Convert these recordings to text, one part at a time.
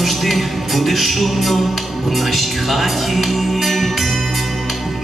завжди буде шумно у нашій хаті,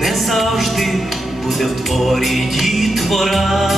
не завжди буде в дворі дітвора.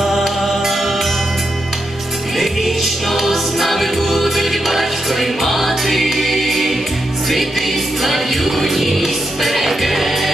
Не вічно з нами будуть батько і мати, з дитинства юність перейде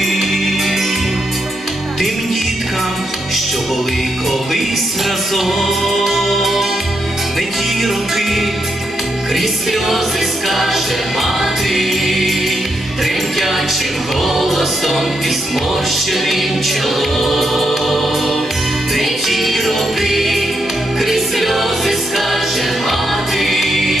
сльози скаже мати, тремтячим голосом і зморщеним чолом. Не ті роки, крізь сльози скаже мати,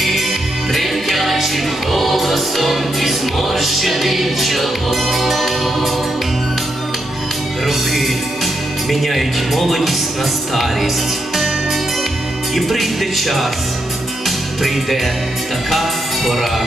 тремтячим голосом і зморщеним чолом. роки міняють молодість на старість, і прийде час, прийде така пора.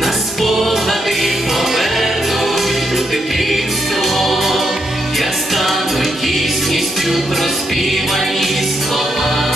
На спогади повернуть у дитинство, я стану дійсністю проспівані слова.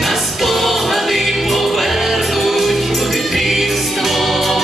На спогади повернуть у дитинство,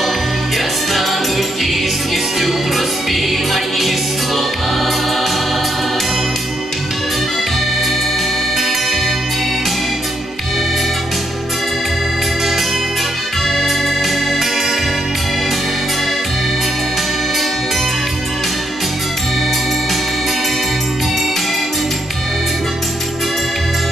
я стану дійсністю проспівані слова.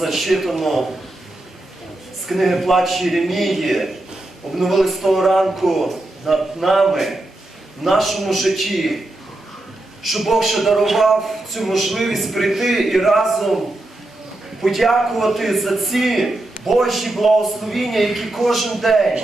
Зачитано з книги Плач Єремії, обновили з того ранку над нами в нашому житті, що Бог ще дарував цю можливість прийти і разом подякувати за ці Божі благословіння, які кожен день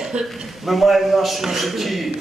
ми маємо в нашому житті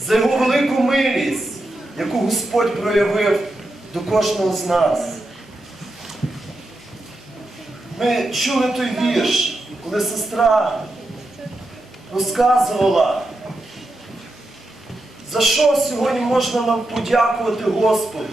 за його велику милість, яку Господь проявив до кожного з нас. Ми чули той вірш, коли сестра розказувала, за що сьогодні можна нам подякувати Господу?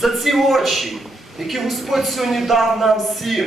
За ці очі, які Господь сьогодні дав нам всім,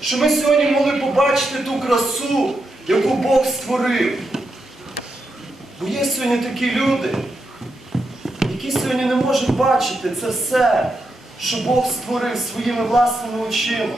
що ми сьогодні могли побачити ту красу, яку Бог створив. Бо є сьогодні такі люди, які сьогодні не можуть бачити це все, що Бог створив своїми власними очима.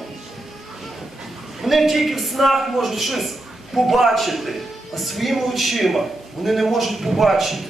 Вони тільки в снах можуть щось побачити, а своїми очима вони не можуть побачити.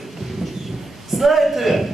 Знаєте,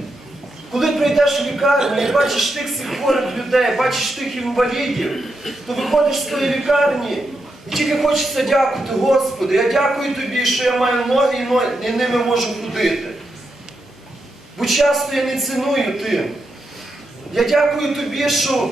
коли прийдеш в лікарню і бачиш тих всіх хворих людей, бачиш тих інвалідів, то виходиш з тої лікарні і тільки хочеться дякувати Господи. Я дякую тобі, що я маю ноги і, ними можу ходити. Бо часто я не ціную тим. Я дякую тобі, що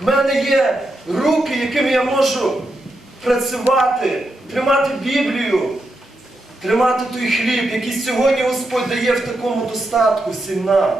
в мене є руки, якими я можу працювати, тримати Біблію, тримати той хліб, який сьогодні Господь дає в такому достатку всім нам.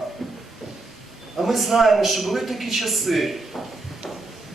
А ми знаємо, що були такі часи,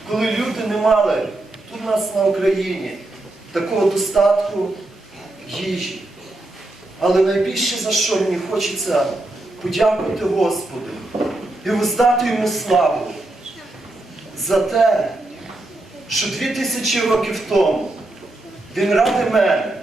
коли люди не мали тут у нас на Україні такого достатку їжі. Але найбільше за що мені хочеться подякувати Господу. І воздати йому славу за те, що дві тисячі років тому він ради мене,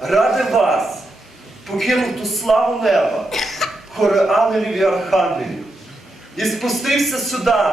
ради вас покинув ту славу неба, хори ангелів і архангелів, і спустився сюди,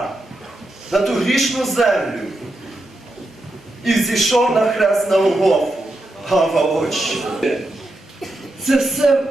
на ту грішну землю, і зійшов на хрест на Голгофу. Гава очі. Це все,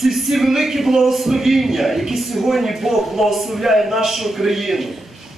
ці всі великі благословіння, які сьогодні Бог благословляє нашу країну,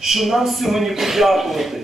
що нам сьогодні подякувати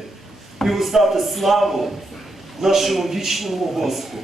і узнати славу нашому вічному Господу.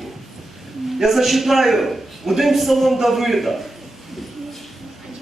Я зачитаю один псалом Давида.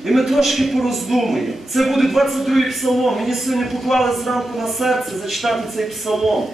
І ми трошки пороздумуємо. Це буде 22-й псалом. Мені сьогодні поклали зранку на серце зачитати цей псалом.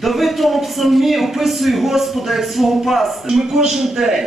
Давид тому псалмі описує Господа як свого пастиря. Ми кожен день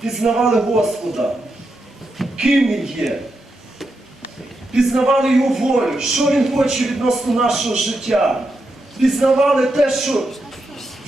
пізнавали Господа, ким Він є, пізнавали Його волю, що Він хоче відносно нашого життя, пізнавали те, що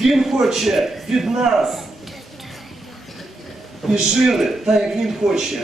Він хоче від нас. І жили так, як Він хоче,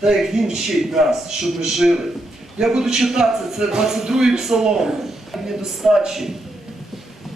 так як Він вчить нас, щоб ми жили. Я буду читати, це 22-й псалом. Недостачі.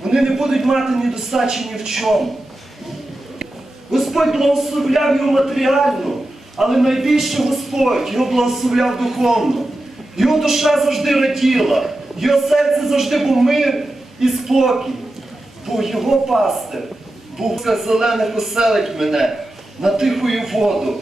Вони не будуть мати недостачі ні в чому. Господь благословляв його матеріально, але найбільше Господь його благословляв духовно. Його душа завжди раділа, його серце завжди був мир і спокій. Бо його пастир був зелених оселить мене, на тихою воду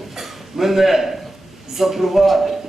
мене запровадить.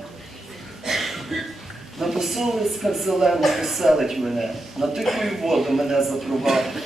На посолицьках зелених оселить мене, на тихою воду мене запровадить.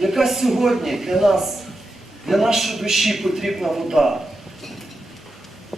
Яка сьогодні для нас, для нашої душі потрібна вода?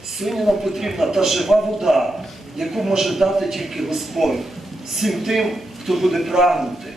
Сьогодні нам потрібна та жива вода, яку може дати тільки Господь всім тим, хто буде прагнути.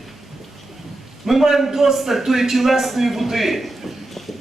Ми маємо досталь тої тілесної води,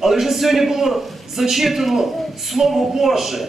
але вже сьогодні було зачитано Слово Боже,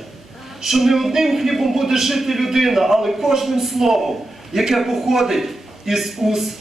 що не одним хлібом буде жити людина, але кожним словом, яке походить із уст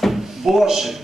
Божих.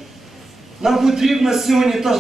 Нам потрібна сьогодні та,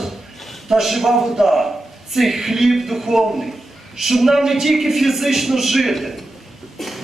та жива вода, цей хліб духовний, щоб нам не тільки фізично жити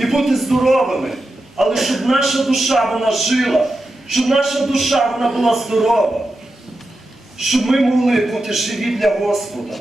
і бути здоровими, але щоб наша душа вона жила, щоб наша душа вона була здорова, щоб ми могли бути живі для Господа.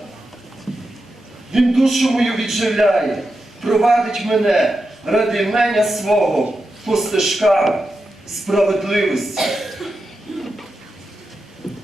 Він душу мою відживляє, провадить мене ради імення свого по стежках справедливості.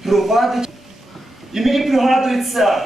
Провадить. І мені пригадується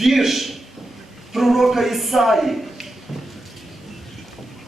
вірш пророка Ісаї,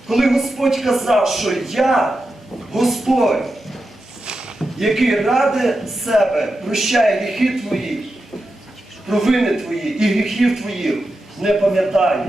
коли Господь казав, що я, Господь, який ради себе прощає гріхи твої, провини твої і гріхів твоїх не пам'ятає.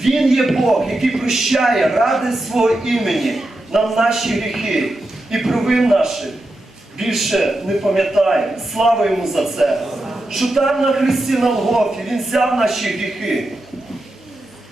Він є Бог, який прощає ради свого імені нам наші гріхи і провин наших більше не пам'ятає. Слава йому за це. Що там на Христі на Лгофі Він взяв наші гріхи.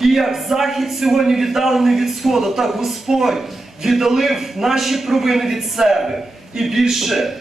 І як захід сьогодні віддалений від сходу, так Господь віддалив наші провини від себе і більше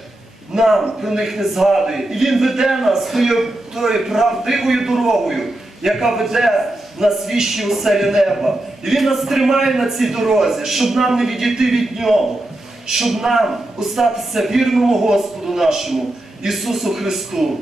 нам про них не згадує. І Він веде нас тою, тою правдивою дорогою, яка веде на свіщі оселі неба. І Він нас тримає на цій дорозі, щоб нам не відійти від нього, щоб нам остатися вірному Господу нашому, Ісусу Христу.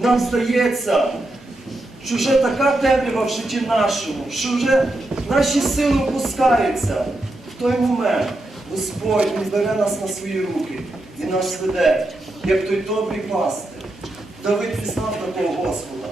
Нам здається, що вже така темрява в житті нашому, що вже наші сили опускаються. В той момент Господь Він бере нас на свої руки і нас веде, як той добрий пастир. Давид пізнав такого Господа.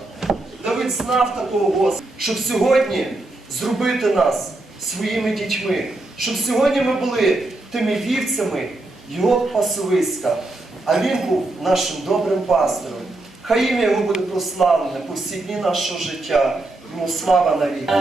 Давид знав такого Господа, щоб сьогодні зробити нас своїми дітьми, щоб сьогодні ми були тими вівцями Його пасовиська, а Він був нашим добрим пастором. Хай ім'я його буде прославлене по всі дні нашого життя. Йому слава навіки.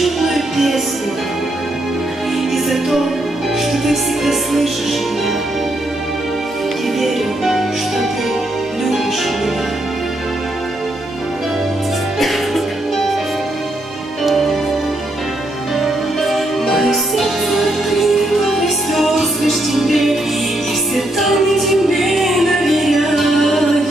Чудную песню и за то, что ты всегда слышишь меня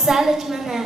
оселить мене,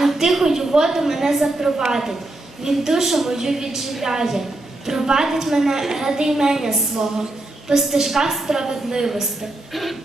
на тихою воду мене запровадить, він душу мою відживляє, провадить мене ради імення свого, по стежках справедливості.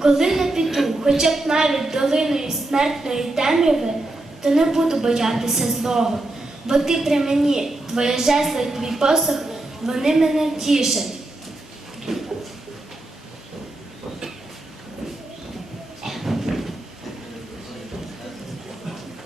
Коли не піду, хоча б навіть долиною смертної темряви, то не буду боятися злого, бо ти при мені, твоє жесло і твій посох, вони мене втішать.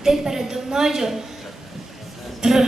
Ти передо мною тр...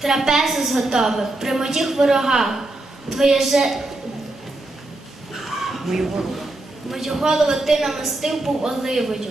трапезу зготовив при моїх ворогах. Твоє же... Мою голову ти намастив був оливою.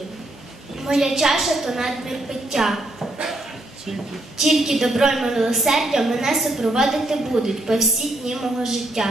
Моя чаша то надмір пиття. Тільки добро й милосердя мене супроводити будуть по всі дні мого життя,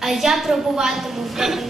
а я пробуватиму в домі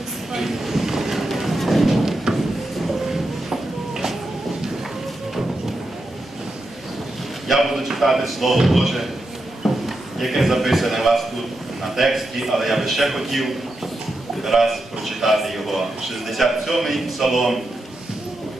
Я буду читати Слово Боже, яке записане у вас тут на тексті, але я би ще хотів раз прочитати його. 67-й псалом,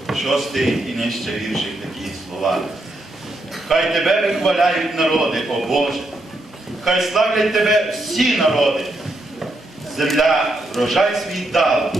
6 і нижче вірші такі слова. Хай тебе вихваляють народи, о Боже, хай славлять тебе всі народи. Земля врожай свій дала,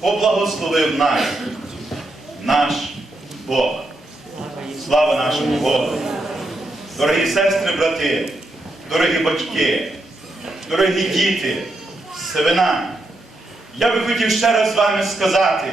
поблагословив нас, наш Бог. Слава нашому Богу! Дорогі сестри, брати, дорогі батьки, дорогі діти, севина, я би хотів ще раз з вами сказати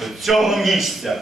до цього місця,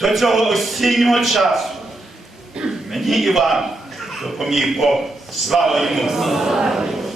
до цього осіннього часу. Мені і вам допоміг Бог. Слава йому!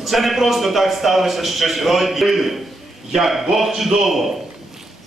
Це не просто так сталося, що сьогодні, як Бог чудово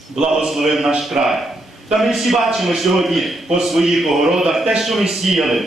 благословив наш край. Та ми всі бачимо сьогодні по своїх огородах те, що ми сіяли.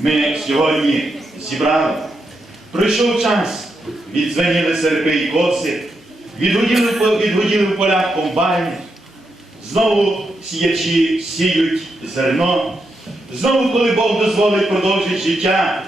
Ми сьогодні зібрали. Пройшов час, відзвеніли серпи і коси, відгоділи, в полях комбайни. Знову сіячі сіють зерно. Знову, коли Бог дозволить продовжити життя,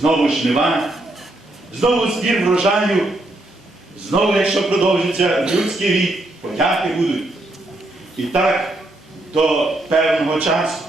знову жнива, знову збір врожаю, знову, якщо продовжиться людський рік, подяки будуть. І так до певного часу.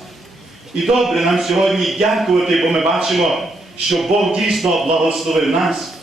І добре нам сьогодні дякувати, бо ми бачимо, що Бог дійсно благословив нас.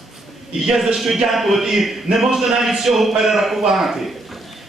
І є за що дякувати, і не можна навіть цього перерахувати.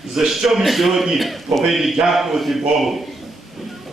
За що ми сьогодні повинні дякувати Богу.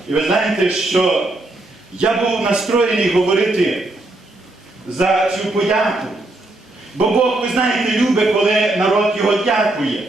І ви знаєте, що я був настроєний говорити за цю подяку. Бо Бог, ви знаєте, любить, коли народ його дякує.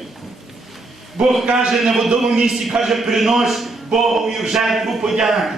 Бог каже не в одному місці, каже, принось Богові в жертву подяку.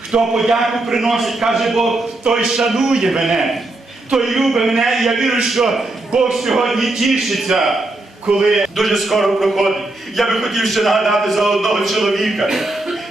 Хто подяку приносить, каже Бог, той шанує мене, той любить мене. І я вірю, що Бог сьогодні тішиться, коли дуже скоро проходить. Я би хотів ще нагадати за одного чоловіка,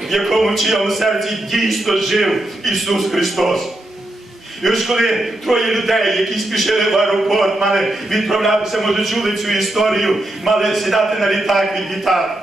в якому чиєму серці дійсно жив Ісус Христос. І ось коли троє людей, які спішили в аеропорт, мали відправлятися, може, чули цю історію, мали сідати на літак, відлітати.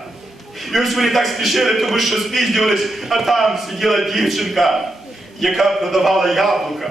І ось вони так спішили, тому що спізнювались, а там сиділа дівчинка, яка продавала яблука.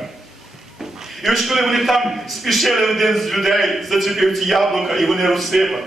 І ось коли вони там спішили, один з людей зачепив ці яблука, і вони розсипались.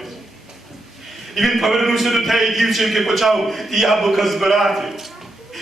І він повернувся до тієї дівчинки, почав ті яблука збирати.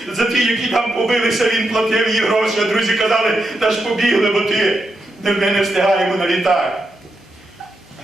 За ті, які там побилися, він платив їй гроші, а друзі казали, та ж побігли, бо ти ми не встигаємо на літак.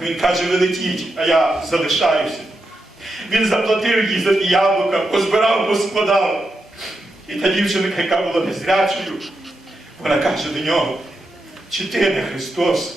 А він каже, ви летіть, а я залишаюся. Він заплатив їй за ті яблука, позбирав, поскладав. І та дівчинка, яка була незрячою, вона каже до нього, чи ти не Христос?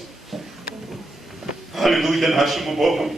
Алілуя нашому Богу.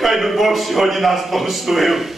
Хай би Бог сьогодні нас благословив.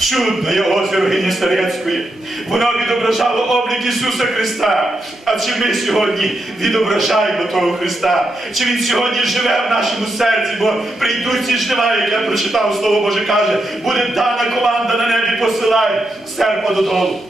Чудне озеро Генісарецької. Воно відображало облік Ісуса Христа. А чи ми сьогодні відображаємо того Христа? Чи Він сьогодні живе в нашому серці? Бо прийдуть ці жнива, як я прочитав, Слово Боже каже, буде дана команда на небі, посилай серпа додолу.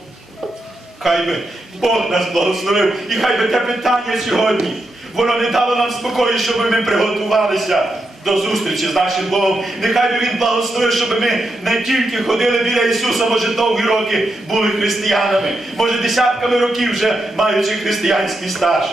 Хай би Бог нас благословив. І хай би те питання сьогодні, воно не дало нам спокою, щоб ми приготувалися до зустрічі з нашим Богом. Нехай Він благословив, щоб ми не тільки ходили біля Ісуса, може довгі роки були християнами, може десятками років вже маючи християнський стаж.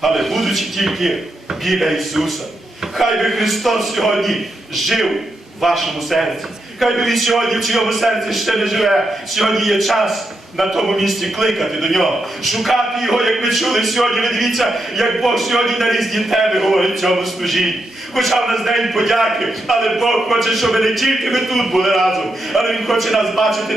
Але будучи тільки біля Ісуса, хай би Христос сьогодні жив в вашому серці. Хай би Він сьогодні в чийому серці ще не живе. Сьогодні є час на тому місці кликати до нього, шукати його, як ми чули сьогодні. Ви дивіться, як Бог сьогодні на різні теми говорить цьому служінні. Хоча в нас день подяки, але Бог хоче, щоб не тільки ми тут були разом, але Він хоче нас бачити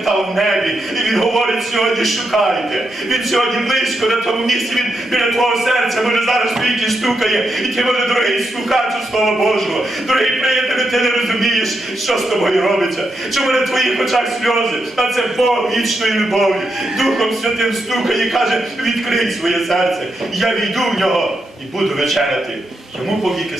там в небі. І Він говорить сьогодні, шукайте. Він сьогодні близько на тому місці, він біля твого серця, може зараз і стукає. І ти, може, дорогий слухачу Слова Божого. Дорогий приятелю, ти не розумієш, що з тобою робиться. Чому на твоїх очах сльози? А це Бог вічної любові. Духом Святим стукає і каже, відкрий своє серце. Я війду в нього і буду вечеряти. Йому повіки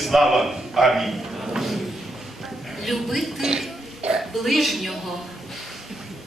слава. Амінь. Любити ближнього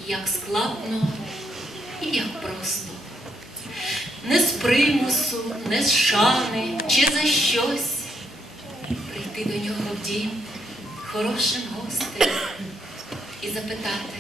як складно і як просто. Не з примусу, не з шани чи за щось. Прийти до нього в дім хорошим гостем і запитати,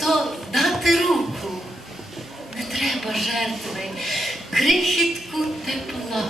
просто дати руку. Не треба жертви, крихітку тепла.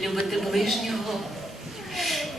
Любити ближнього,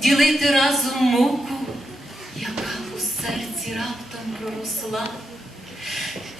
ділити разом муку, яка у серці раптом проросла.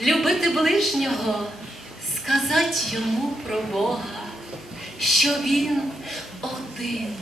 Любити ближнього, сказати йому про Бога, що він один,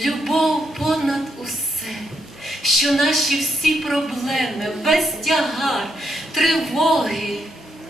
любов понад усе, що наші всі проблеми, безтягар, тривоги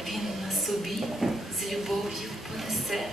він на собі з любов'ю понесе.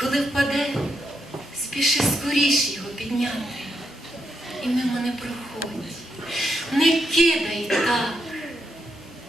Коли впаде, спіши скоріш його підняти, і мимо не проходь, не кидай так,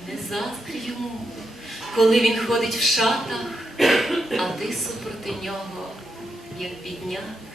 не заздрь йому, коли він ходить в шатах, а ти супроти нього, як бідняк.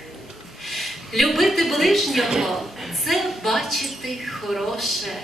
Любити ближнього це бачити хороше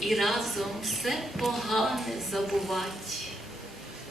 і разом все погане забувати.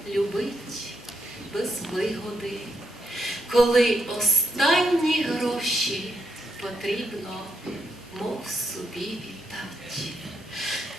Любить без вигоди, коли останні гроші потрібно, мов собі віддати.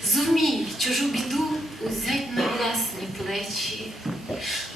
Зумій чужу біду узять на власні плечі,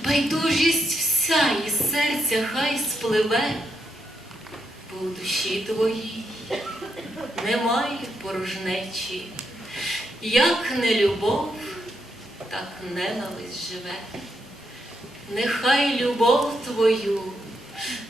байдужість вся із серця хай спливе, у душі твоїй немає порожнечі, як не любов, так ненависть живе. Нехай любов твою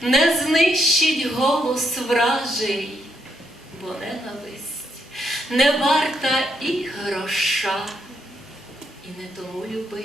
не знищить голос вражий, бо ненависть не варта і гроша. І не тому люби,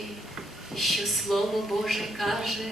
що Слово Боже каже,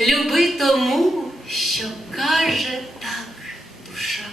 люби тому, що каже так душа.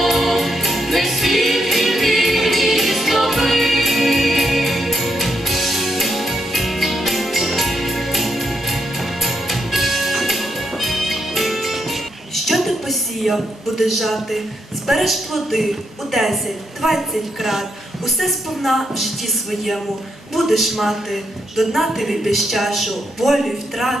Збереш плоди у десять, двадцять крат, усе сповна в житті своєму, будеш мати, до дна ти вип'єш чашу, болю й втрат.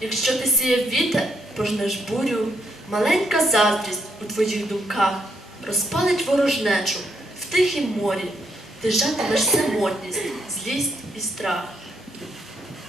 Якщо ти сіяв вітер, пожнеш бурю, маленька заздрість у твоїх думках розпалить ворожнечу в тихім морі, ти жатимеш самотність, злість і страх.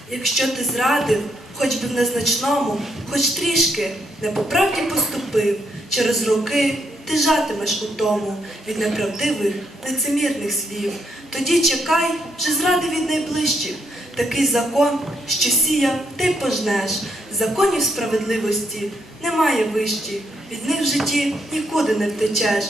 Якщо ти зрадив, хоч би в незначному, хоч трішки не по правді поступив, через роки ти жатимеш у тому від неправдивих, лицемірних слів. Тоді чекай, вже зради від найближчих. Такий закон, що сіяв, ти пожнеш. Законів справедливості немає вищих, від них в житті нікуди не втечеш.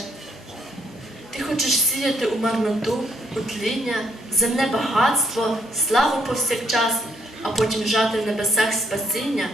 Ти хочеш сіяти у марноту, у тління, земне багатство, славу повсякчас, а потім жати в небесах спасіння?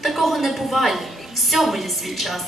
Такого не буває, всьому є свій час.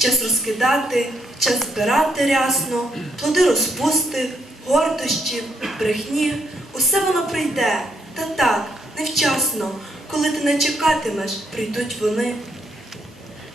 Час розкидати, час збирати рясно, плоди розпусти, гордощів, брехні, усе воно прийде, та так, невчасно, коли ти не чекатимеш, прийдуть вони.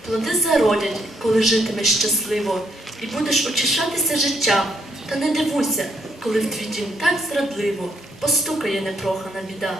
Плоди зародять, коли житимеш щасливо, і будеш очищатися життям. Та не дивуйся, коли в твій дім так зрадливо постукає непрохана біда.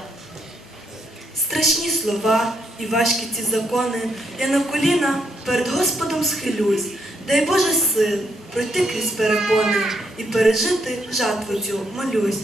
Страшні слова і важкі ці закони, я на коліна перед Господом схилюсь, дай Боже сил пройти крізь перепони і пережити жатву цю молюсь.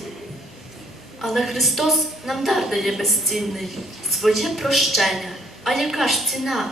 Але Христос нам дар дає безцінний, своє прощення. А яка ж ціна?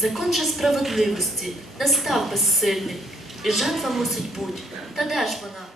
Закон же справедливості настав безсильний, і жатва мусить бути. Та де ж вона?